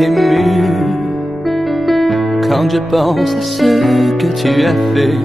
ému quand je pense à ce que tu as fait.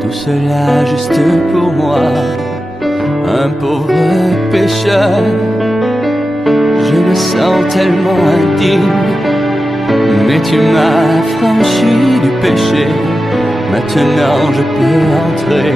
Tout cela juste pour moi, un pauvre pécheur. Je me sens tellement indigne, mais tu m'as franchi du péché. Maintenant je peux entrer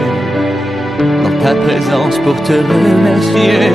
dans ta présence pour te remercier.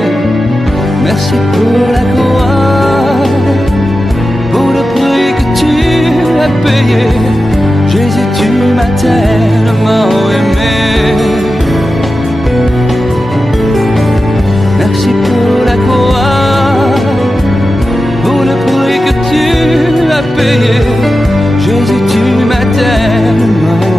Merci pour la croix, payé. Jésus, tu m'as tellement aimé.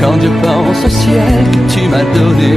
Quand je pense au ciel que tu m'as donné.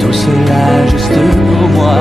Tout cela juste pour moi,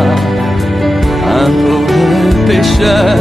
un pauvre pécheur.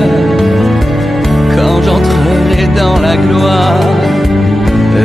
Quand j'entrerai dans la gloire,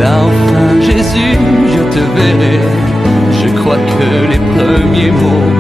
là enfin Jésus, je te verrai. Je crois que les premiers mots,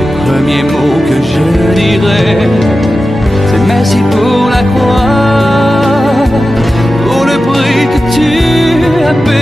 les premiers mots que je dirai, c'est merci pour la croix,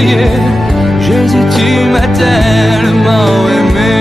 Jésus, tu m'as tellement aimé.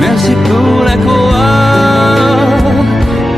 Merci pour la croix,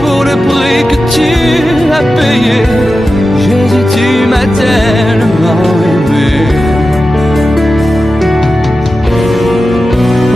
pour le prix que tu as payé. Jésus, tu m'as tellement aimé.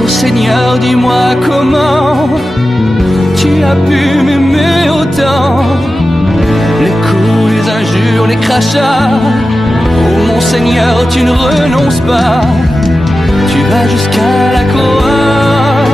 Oh Seigneur, dis-moi comment tu as pu m'aimer autant. Oh mon Seigneur, tu ne renonces pas. Tu vas jusqu'à la croix.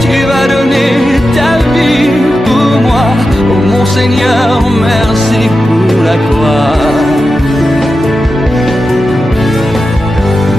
Tu vas donner ta vie pour moi. Oh mon Seigneur, merci pour la croix.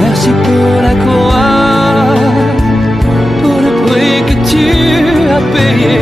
Merci pour la croix, pour le prix que tu as payé.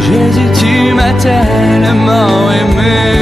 Jésus, tu m'as tellement aimé.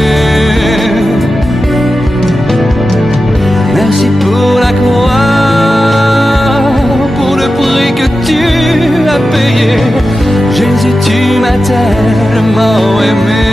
Jésus, tu m'as tellement aimé.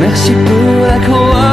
Merci pour la croix.